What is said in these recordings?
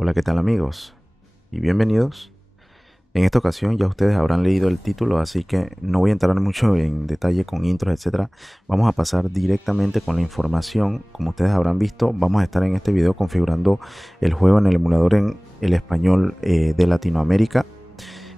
Hola, ¿qué tal amigos? Y bienvenidos. En esta ocasión ya ustedes habrán leído el título, así que no voy a entrar mucho en detalle con intros, etcétera. Vamos a pasar directamente con la información. Como ustedes habrán visto, vamos a estar en este video configurando el juego en el emulador en el español eh, de Latinoamérica.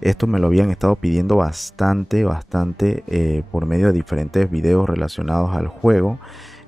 Esto me lo habían estado pidiendo bastante, bastante eh, por medio de diferentes videos relacionados al juego.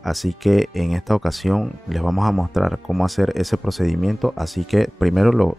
Así que en esta ocasión les vamos a mostrar cómo hacer ese procedimiento. Así que primero lo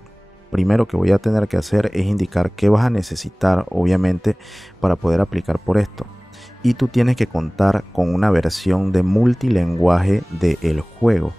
primero que voy a tener que hacer es indicar qué vas a necesitar, obviamente, para poder aplicar por esto. Y tú tienes que contar con una versión de multilingüe del juego.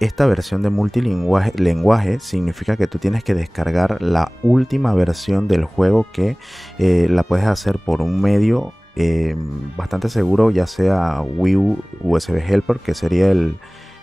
Esta versión de multilingüe lenguaje significa que tú tienes que descargar la última versión del juego que eh, la puedes hacer por un medio eh, bastante seguro, ya sea Wii U USB Helper, que sería el,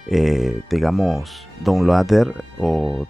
eh, digamos, downloader o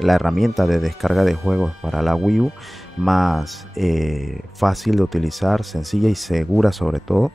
la herramienta de descarga de juegos para la Wii U más eh, fácil de utilizar, sencilla y segura sobre todo.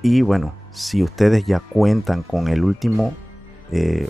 y bueno, si ustedes ya cuentan con el último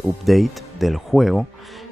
update del juego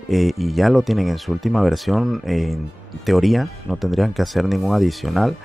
y ya lo tienen en su última versión, en teoría no tendrían que hacer ningún adicional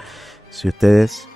si ustedes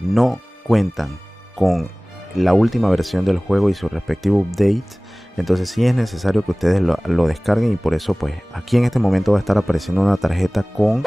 no cuentan con la última versión del juego y su respectivo update, entonces sí es necesario que ustedes lo, descarguen y por eso pues aquí en este momento va a estar apareciendo una tarjeta con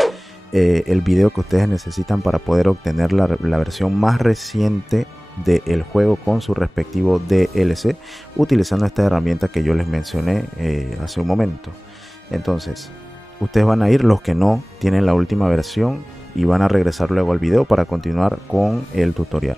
eh, el video que ustedes necesitan para poder obtener la, versión más reciente del juego con su respectivo DLC utilizando esta herramienta que yo les mencioné eh, hace un momento. Entonces, ustedes van a ir los que no tienen la última versión y van a regresar luego al video para continuar con el tutorial.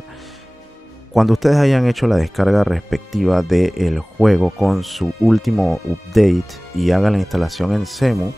Cuando ustedes hayan hecho la descarga respectiva del juego con su último update y hagan la instalación en Semu,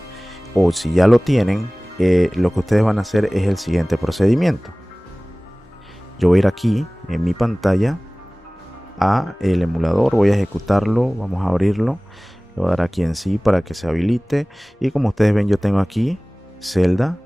o si ya lo tienen, eh, lo que ustedes van a hacer es el siguiente procedimiento. Yo voy a ir aquí en mi pantalla a el emulador, voy a ejecutarlo, vamos a abrirlo, le voy a dar aquí en sí para que se habilite y como ustedes ven yo tengo aquí Zelda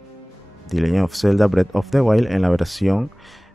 The Legend of Zelda Breath of the Wild en la versión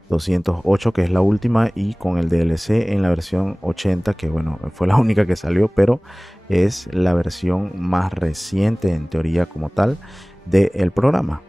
208 que es la última y con el DLC en la versión 80 que bueno fue la única que salió pero es la versión más reciente en teoría como tal del programa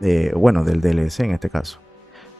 eh, bueno del DLC en este caso.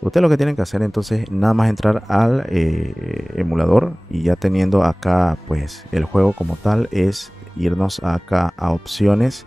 Ustedes lo que tienen que hacer entonces nada más entrar al eh, emulador y ya teniendo acá pues el juego como tal es irnos acá a opciones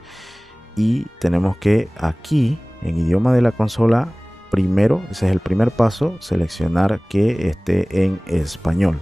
y tenemos que aquí en idioma de la consola, primero, ese es el primer paso, seleccionar que esté en español.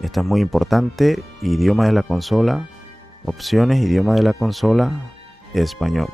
Esto es muy importante, idioma de la consola, opciones, idioma de la consola, español.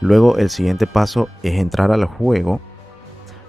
Luego el siguiente paso es entrar al juego.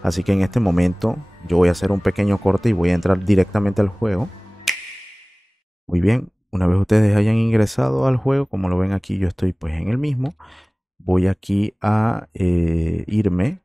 Así que en este momento yo voy a hacer un pequeño corte y voy a entrar directamente al juego. Muy bien, una vez ustedes hayan ingresado al juego, como lo ven aquí, yo estoy pues en el mismo voy aquí a eh, irme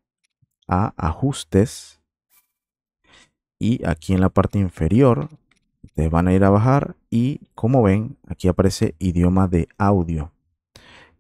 a ajustes y aquí en la parte inferior ustedes van a ir a bajar y como ven aquí aparece idioma de audio.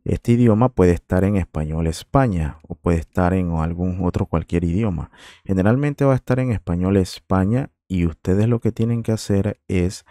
Este idioma puede estar en español España o puede estar en algún otro cualquier idioma. Generalmente va a estar en español España y ustedes lo que tienen que hacer es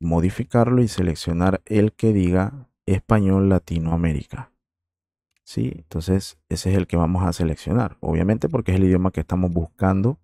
modificarlo y seleccionar el que diga español Latinoamérica ¿sí? Entonces ese es el que vamos a seleccionar, obviamente porque es el idioma que estamos buscando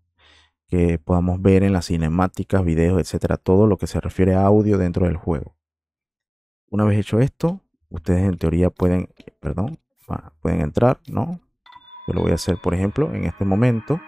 que podamos ver en las cinemáticas, videos, etcétera, todo lo que se refiere a audio dentro del juego. Una vez hecho esto, ustedes en teoría pueden, perdón, pueden entrar, ¿no? Yo lo voy a hacer, por ejemplo, en este momento.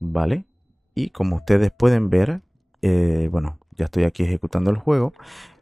¿Vale? Y como ustedes pueden ver, eh, bueno, ya estoy aquí ejecutando el juego.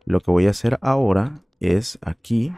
Lo que voy a hacer ahora es aquí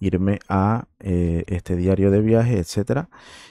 irme a eh, este diario de viaje, etcétera.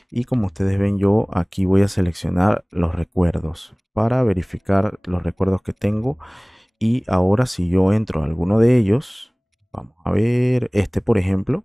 Y como ustedes ven, yo aquí voy a seleccionar los recuerdos para verificar los recuerdos que tengo. Y ahora si yo entro a alguno de ellos, vamos a ver este por ejemplo,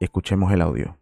escuchemos el audio.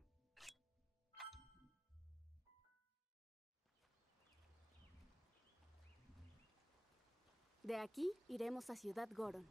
Aquí iremos a Ciudad Goron.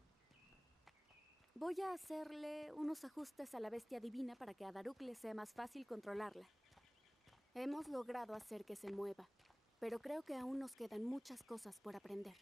Voy a hacerle unos ajustes a la bestia divina para que a Daruk le sea más fácil controlarla. Hemos logrado hacer que se mueva, pero creo que aún nos quedan muchas cosas por aprender.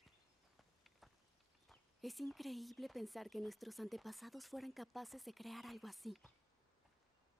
Es increíble pensar que nuestros antepasados fueran capaces de crear algo así.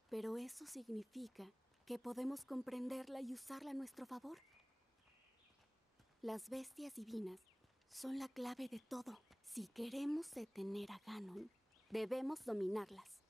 Pero eso significa que podemos comprenderla y usarla a nuestro favor. Las bestias divinas son la clave de todo. Si queremos detener a Ganon, debemos dominarlas.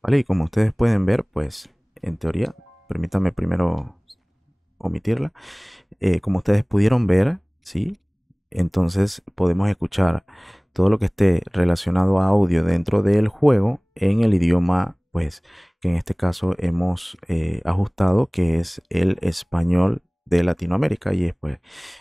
Vale, y como ustedes pueden ver, pues en teoría, permítanme primero omitirla. Eh, como ustedes pudieron ver, ¿sí? Entonces podemos escuchar todo lo que esté relacionado a audio dentro del juego en el idioma, pues, que en este caso hemos eh, ajustado, que es el español de Latinoamérica. Y es pues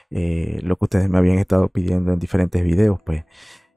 eh, lo que ustedes me habían estado pidiendo en diferentes videos, pues,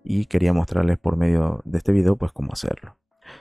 y quería mostrarles por medio de este video, pues, cómo hacerlo.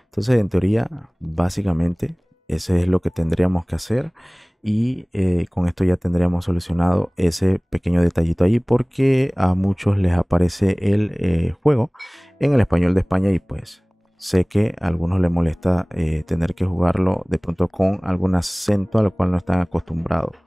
Entonces, en teoría, básicamente, ese es lo que tendríamos que hacer y eh, con esto ya tendríamos solucionado ese pequeño detallito ahí porque a muchos les aparece el eh, juego en el español de España y pues sé que a algunos les molesta tener que jugarlo de pronto con algún acento al cual no están acostumbrados.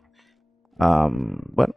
Bueno,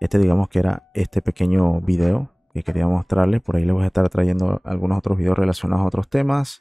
este digamos que era este pequeño video que quería mostrarles. Por ahí les voy a estar trayendo algunos otros videos relacionados a otros temas.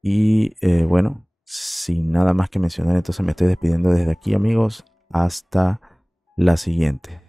Y bueno, sin nada más que mencionar, entonces me estoy despidiendo desde aquí amigos. Hasta la siguiente.